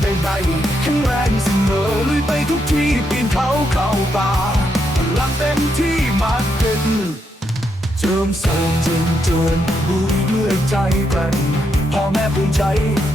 แข็งแรงเสมอลุยไปทุกที่ปีนเขาเข้าป่าพลังเต็มที่มาเป็นเจิมเสริมจิมเจิญบุยด้วยใจแกร่งพ่อแม่ภูมิใจ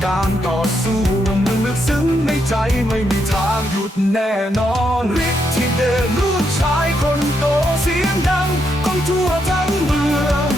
การต่อสู้มันลึกซึ้งในใจไม่มีทางหยุดแน่นอนฤทธิ์ที่เดินลูกชายคนโตเสียงดังก้องทั่วทั้งเมือง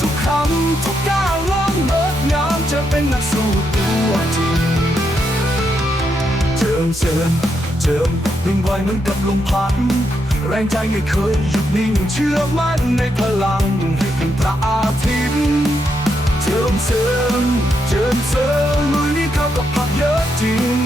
ทุกคำทุกก้าวล้องเบิดงามจะเป็นนักสู้ตัวจริง เจิมเสริมเจิมวิ่งไวเหมือนกับลมพัดแรงใจไม่เคยหยุดนิ่งเชื่อมั่นในพลังที่เป็นพระอาทิตย์เจิมเสริมเจิมเสริมลุยนี้เขาก็พักเยอะจริง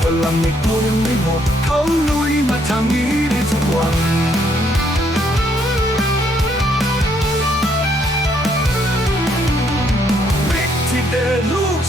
พลังในตัวยังไม่หมดเขาลุยมาทางนี้ได้ทุกวัน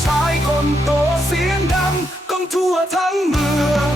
ชายคนโตเสียงดังก้องทั่วทั้งเมือง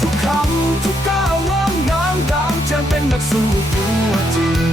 ทุกคำทุกก้าวว่างงามดามจะเป็นนักสู้ตัวจริง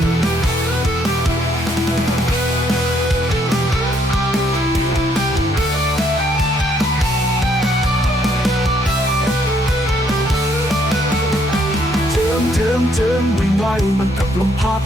เจิมเจิมเจิมวิ่งไวมันกับลมพัด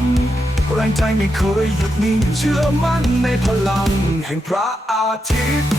แรงใจไม่เคยหยุดนิ่งเชื่อมั่นในพลัง ห่งพระอาทิตย์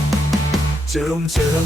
เจิมเจิม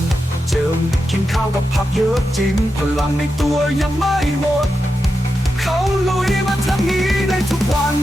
เจิมกินข้าวกับผักเยอะจริงพลังในตัวยังไม่หมด เขาลุยมาทางนี้ได้ทุกวัน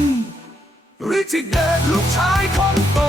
ฤทธิเด็ดลูกชายคนโต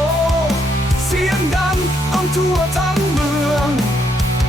เสียงดังต้องทั่วทั้งเมือง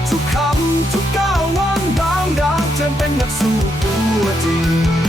ทุกคำทุกก้าวว่างดางดางจะเป็นนักสู้ตัวจริง